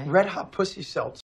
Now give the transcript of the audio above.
Okay. Red Hot Pussy Seltzer.